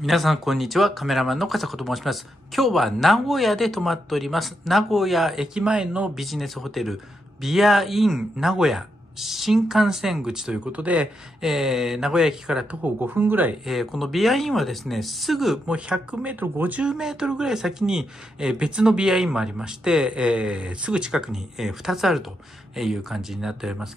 皆さんこんにちは。カメラマンの笠子と申します。今日は名古屋で泊まっております。名古屋駅前のビジネスホテル、ビアイン名古屋新幹線口ということで、えー、名古屋駅から徒歩5分ぐらい、えー、このビアインはですね、すぐもう100メートル、50メートルぐらい先に、えー、別のビアインもありまして、えー、すぐ近くに、えー、2つあるという感じになっております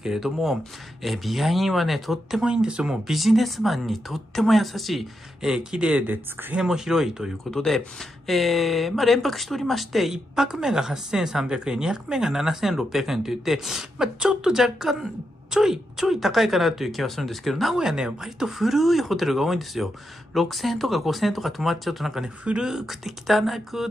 けれども、えー、ビアインはね、とってもいいんですよ。もうビジネスマンにとっても優しい、えー、綺麗で机も広いということで、えー、まあ連泊しておりまして、1泊目が8300円、2泊目が7600円と言って、まあちょっと若干ちょい、ちょい高いかなという気はするんですけど、名古屋ね、割と古いホテルが多いんですよ。6000円とか5000円とか泊まっちゃうとなんかね、古くて汚く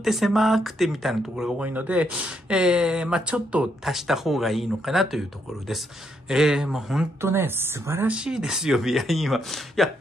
て狭くてみたいなところが多いので、えー、まあちょっと足した方がいいのかなというところです。えー、まあほんとね、素晴らしいですよ、ビアインは。いや、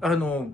あの、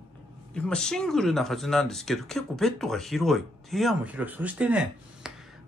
今シングルなはずなんですけど、結構ベッドが広い。部屋も広い。そしてね、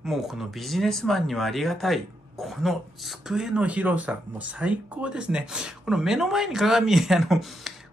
もうこのビジネスマンにはありがたい。この机の広さ、もう最高ですね。この目の前に鏡、あの、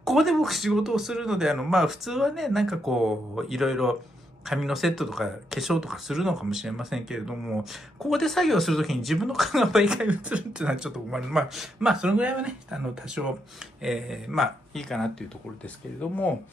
ここで僕仕事をするので、あの、まあ普通はね、なんかこう、いろいろ髪のセットとか化粧とかするのかもしれませんけれども、ここで作業するときに自分の顔が毎回映るっていうのはちょっと困る。まあ、まあ、そのぐらいはね、あの、多少、えー、まあ、いいかなっていうところですけれども、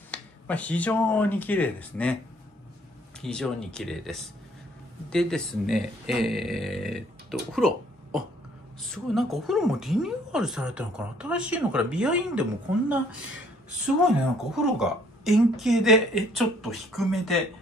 まあ、非常に綺麗ですね。非常に綺麗です。でですね、えー、と、お風呂。あ、すごい、なんかお風呂もリニューアルされたのかな？新しいのからビアインでもこんな、すごいね、なんかお風呂が円形で、え、ちょっと低めで、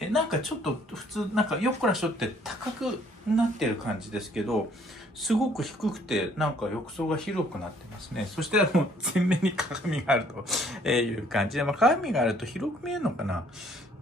え、なんかちょっと普通、なんかよっこらしょって高くなってる感じですけど、すごく低くて、なんか浴槽が広くなってますね。そしてあの、前面に鏡があると いう感じで、まあ鏡があると広く見えるのかな？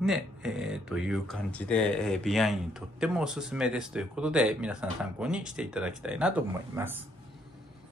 ね、えー、という感じで、えー、ビアインとってもおすすめですということで、皆さん参考にしていただきたいなと思います。